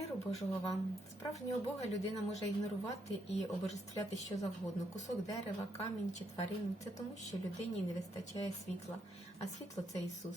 Миру Божого вам. Справжнього Бога людина може ігнорувати і обожествляти що завгодно. Кусок дерева, камінь чи тварину. Це тому, що людині не вистачає світла, а світло це Ісус.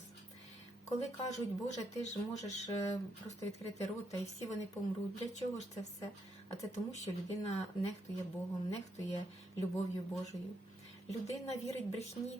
Коли кажуть, Боже, ти ж можеш е, просто відкрити рота і всі вони помруть. Для чого ж це все? А це тому, що людина нехтує Богом, нехтує любов'ю Божою. Людина вірить брехні,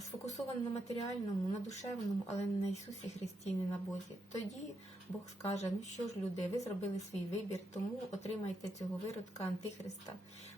сфокусована на матеріальному, на душевному, але не на Ісусі Христі, не на Бозі. Тоді Бог скаже: ну що ж, люди, ви зробили свій вибір, тому отримайте цього виродка Антихриста.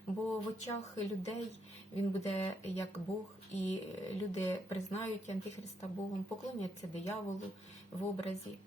Бо в очах людей він буде як Бог, і люди признають Антихриста Богом, поклоняться дияволу в образі.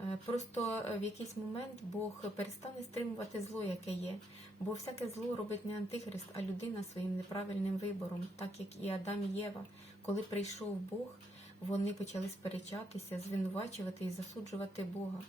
Е, Просто в якийсь момент Бог перестане стримувати зло, яке є. Бо всяке зло робить не антихрист, а людина своїм неправильним вибором, так як і Адам і Єва. Коли прийшов Бог, вони почали сперечатися, звинувачувати і засуджувати Бога.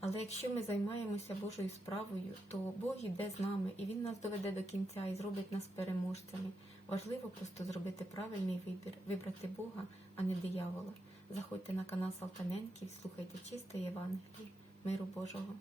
Але якщо ми займаємося Божою справою, то Бог йде з нами і Він нас доведе до кінця і зробить нас переможцями. Важливо просто зробити правильний вибір, вибрати Бога, а не диявола. Заходьте на канал Салтаненків, слухайте чисте Євангеліє, миру Божого.